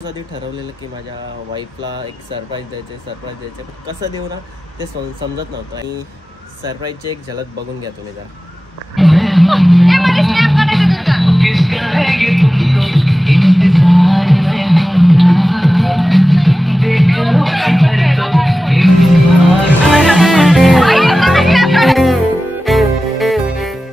आधी ठरवलेलं की माझ्या वाईफला एक सरप्राईज द्यायचं आहे सरप्राईज द्यायचं आहे पण कसं देऊ ना ते सम- समजत नव्हतं. आणि सरप्राईजची एक झलक बघून घ्या तुम्ही जरा.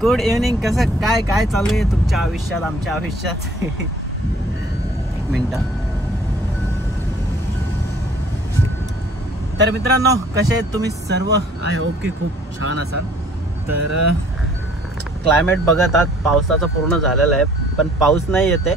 गुड इव्हनिंग कसं काय काय चालू आहे तुमच्या आयुष्यात आमच्या आयुष्यात? एक मिनटं. तर मित्रांनो कसे आहेत तुम्ही सर्व? आय होप की खूप छान असाल. तर क्लायमेट बघत आहात पावसाचं पूर्ण झालेलं आहे पण पाऊस नाही येते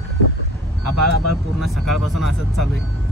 आबाळ आबाळ पूर्ण सकाळपासून असंच चालू आहे.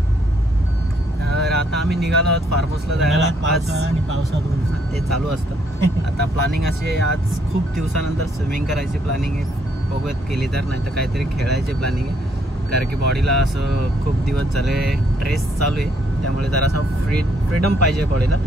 तर आता आम्ही निघालो आहोत फार्म हाऊसला जायला. पाच आणि पावसात ते चालू असतं. आता प्लॅनिंग अशी आहे आज खूप दिवसानंतर स्विमिंग करायची प्लॅनिंग आहे. बघूयात केली तर नाही तर काहीतरी खेळायची प्लॅनिंग आहे. कारण की बॉडीला असं खूप दिवस झाले ट्रेस चालू आहे. त्यामुळे जरासा फ्री फ्रीडम पाहिजे बॉडीला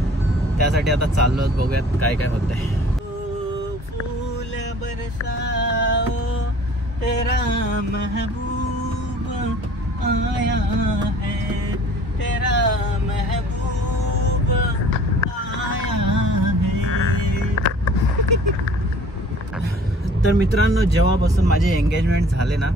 त्यासाठी आता चाललो आहोत बघूयात काय काय होत आहे फूल बरसाओ तेरा महबूब तर मित्रांनो जेव्हापासून माझे एंगेजमेंट झाले ना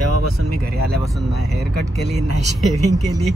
तेव्हापासून मी घरी आल्यापासून नाही हेअरकट केली नाही शेविंग केली.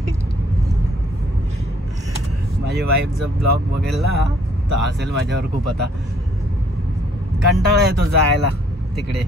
माझी वाईफ जर ब्लॉग बघेल ना तर हसेल माझ्यावर खूप आता. कंटाळा येतो जायला तिकडे.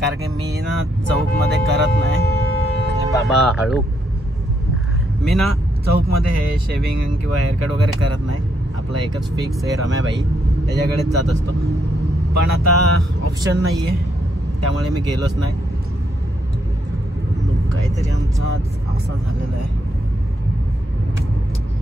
कारण की मी ना चौकमध्ये करत नाही. बाबा हळू. मी ना चौकमध्ये हे शेविंग किंवा हेअरकट वगैरे करत नाही. आपला एकच फिक्स आहे रम्याबाई. त्याच्याकडेच जात असतो. पण आता ऑप्शन नाही आहे त्यामुळे मी गेलोच नाही. काहीतरी आमचा आज असा झालेला आहे.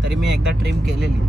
तरी मी एकदा ट्रिम केलेली.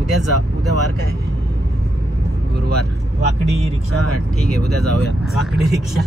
उद्या जा उद्या वार काय? गुरुवार. वाकडी रिक्षा. ठीक आहे उद्या जाऊया. वाकडी रिक्षा.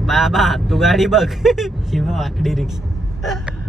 बाबा तू गाडी बघ. किंवा वाकडी रिक्षा.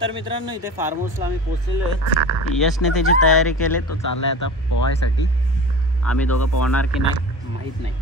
तर मित्रांनो इथे फार्म हाऊसला आम्ही पोचलेलो आहे. यशने त्याची तयारी केली तो चालला आहे आता पोहायसाठी. आम्ही दोघं पोहणार की नाही माहीत नाही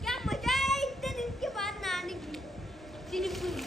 क्या मजा है इतने दिन के बाद नहाने की स्विमिंग पूल में।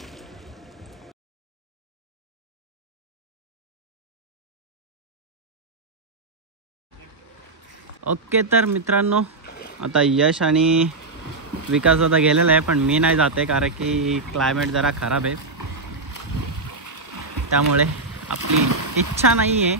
ओके तर मित्रांनो आता यश आणि विकास आता गेलेला आहे पण मी नाही जाते कारण की क्लायमेट जरा खराब आहे. त्यामुळे आपली इच्छा नाही आहे.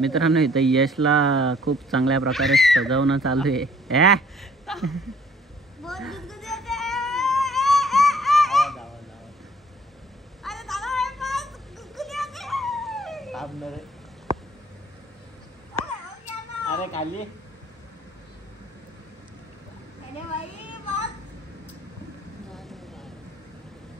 मित्रांनो इथं यशला खूप चांगल्या प्रकारे सजवणं चालू आहे ए बहुत गुदगुदी होते अरे दादा मेरे पास गुदगुदी होते अरे हो गया ना अरे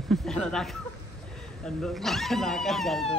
त्याला दाखव. नाकात घालतो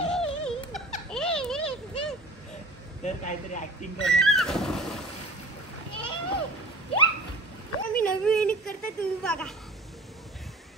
तर काहीतरी ऍक्टिंग कर मी नवीन करते तुम्ही बघा.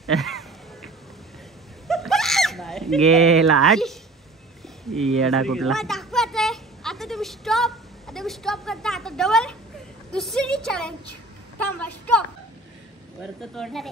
गेला. येडा कुठला? दाखवत आहे आता तुम्ही स्टॉप आता तुम्ही स्टॉप करता आता डबल दुसरी चॅलेंज थांबा स्टॉप वरच तोडणार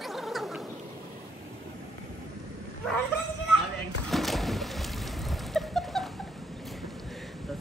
तसं नको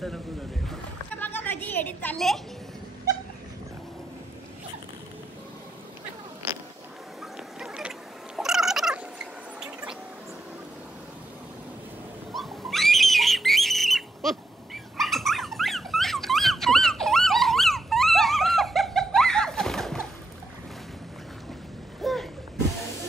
बघा माझी येडी चालले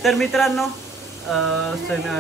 तर मित्रांनो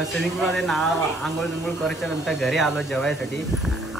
स्विमिंग पूलमध्ये नाव आंघोळ बिंघोळ करायच्या नंतर घरी आलो जेवायसाठी.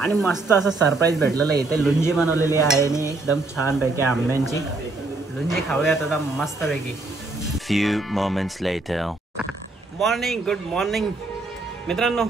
आणि मस्त असं सरप्राईज भेटलेलं आहे. इथे लुंजी बनवलेली आहे आणि एकदम छानपैकी आंब्यांची. लुंजी खाऊयात आता मस्तपैकी. Few moments later. Morning good morning मित्रांनो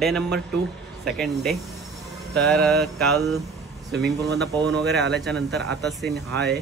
day number two second day तर काल स्विमिंग पूलमधनं पोहून वगैरे आल्याच्यानंतर आता सीन हा आहे.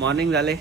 मॉर्निंग झाले.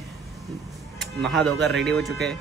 नहा धोका रेडी हो चुके.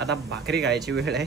आता भाकरी खायची वेळ आहे.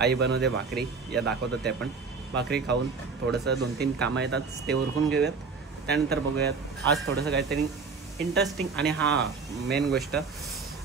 आई बनवते भाकरी. या दाखवतात ते पण. भाकरी खाऊन थोडंसं दोन तीन कामं येतात ते उरकून घेऊयात. त्यानंतर बघूयात आज थोडंसं काहीतरी इंटरेस्टिंग आणि हां मेन गोष्ट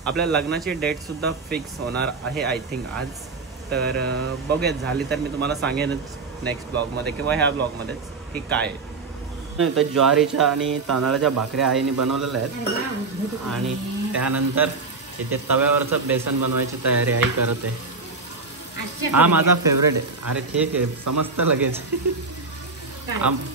आपल्या लग्नाची डेटसुद्धा फिक्स होणार आहे आय थिंक आज. तर बघूयात झाली तर मी तुम्हाला सांगेनच नेक्स्ट ब्लॉगमध्ये किंवा ह्या ब्लॉगमध्येच की काय. आहे. ज्वारीच्या आणि तांदळाच्या भाकऱ्या आईने बनवलेल्या आहेत. आणि त्यानंतर इथे तव्यावरचं बेसन बनवायची तयारी आई करत. आहे हा माझा फेवरेट आहे. अरे ठीक आहे समजतं लगेच.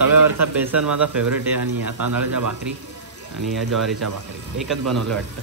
तव्यावरचा बेसन माझा फेवरेट आहे आणि या तांदळाच्या भाकरी आणि या ज्वारीच्या भाकरी. एकच बनवलं वाटतं.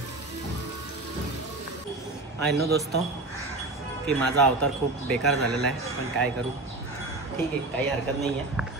आय नो दोस्तो की माझा अवतार खूप बेकार झालेला आहे पण काय करू? ठीक आहे काही हरकत नाही आहे.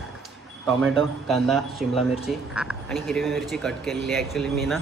टोमॅटो कांदा शिमला मिरची आणि हिरवी मिरची कट केलेली ॲक्च्युली मी ना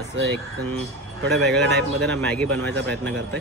असं एक थोड्या वेगळ्या टाईपमध्ये ना मॅगी बनवायचा प्रयत्न करतो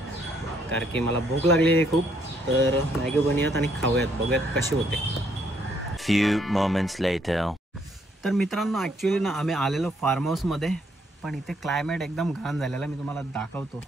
कारण की मला भूक लागलेली आहे खूप. तर मॅगी बनवूयात आणि खाऊयात. बघूयात कशी होते. Few moments later. तर मित्रांनो ॲक्च्युली ना आम्ही आलेलो फार्म हाऊसमध्ये पण इथे क्लायमेट एकदम घाण झालेला मी तुम्हाला दाखवतोच.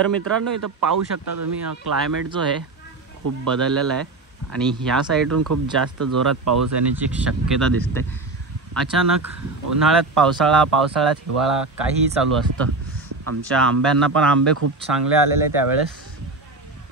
तर मित्रांनो इथं पाहू शकता तुम्ही क्लायमेट जो आहे खूप बदललेला आहे. आणि ह्या साईडून खूप जास्त जोरात पाऊस येण्याची शक्यता दिसते. अचानक उन्हाळ्यात पावसाळा पावसाळ्यात हिवाळा काहीही चालू असतं. आमच्या आंब्यांना पण आंबे खूप चांगले आलेले त्यावेळेस.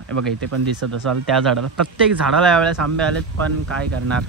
हे बघा इथे पण दिसत असाल त्या झाडाला. प्रत्येक झाडाला यावेळेस आंबे आलेत पण काय करणार?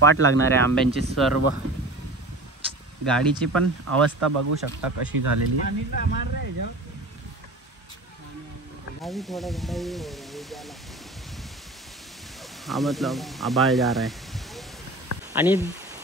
वाट लागणार आहे आंब्यांची सर्व. गाडीची पण अवस्था बघू शकता कशी झालेली आहे. हा मतलब आबाळ जा रहा है। आणि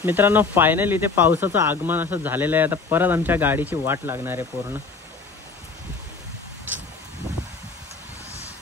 मित्रांनो फायनल इथे पावसाचं आगमन असं झालेलं आहे. आता परत आमच्या गाडीची वाट लागणार आहे पूर्ण.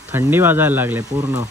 थंडी वाजायला लागले पूर्ण.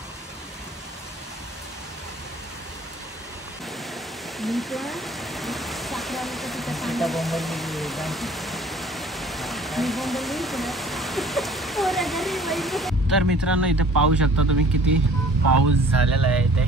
तर मित्रांनो इथे पाहू शकता तुम्ही किती पाऊस झालेला आहे इथे.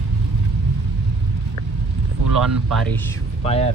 फुल ऑन बारिश फायर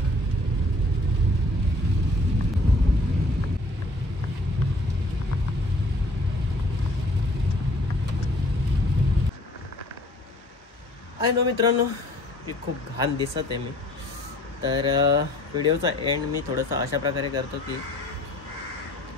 आहे ना मित्रांनो की खूप घाण दिसत आहे मी. तर व्हिडिओचा एंड मी थोडंसं अशा प्रकारे करतो की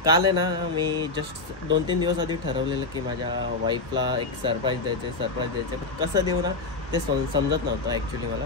काल आहे ना मी जस्ट दोन तीन दिवस आधी ठरवलेलं की माझ्या वाईफला एक सरप्राईज द्यायचं आहे सरप्राईज द्यायचं. आहे पण कसं देऊ ना ते सम समजत नव्हतं ॲक्च्युली मला.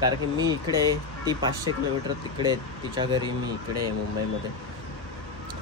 कारण की मी इकडे ती पाचशे किलोमीटर तिकडे तिच्या घरी मी इकडे आहे मुंबईमध्ये.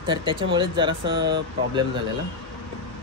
तर त्याच्यामुळेच जरासं प्रॉब्लेम झालेला.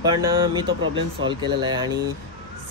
पण मी तो प्रॉब्लेम सॉल्व केलेला आहे आणि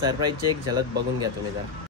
सरप्राईजची एक झलक बघून घ्या तुम्ही जरा.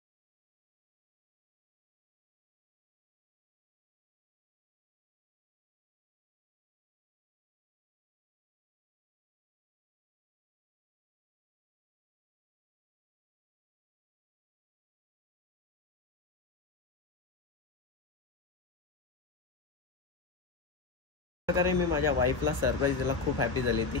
प्रकारे मी माझ्या वाईफला सरप्राईज दिला. खूप हॅपी झाली ती.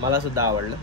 मलासुद्धा आवडलं.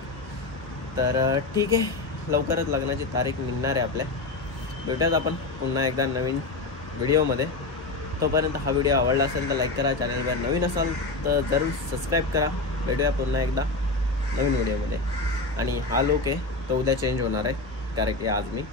तर ठीक आहे. लवकरच लग्नाची तारीख निघणार आहे आपल्या. भेटूयात आपण पुन्हा एकदा नवीन व्हिडिओमध्ये तोपर्यंत हा व्हिडिओ आवडला असेल तर लाईक करा. चॅनलवर नवीन असाल तर जरूर सबस्क्राईब करा. भेटूया पुन्हा एकदा नवीन व्हिडिओमध्ये आणि हा लुक आहे तो उद्या चेंज होणार आहे. कारण की आज मी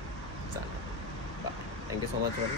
चालेल bye thank you so much for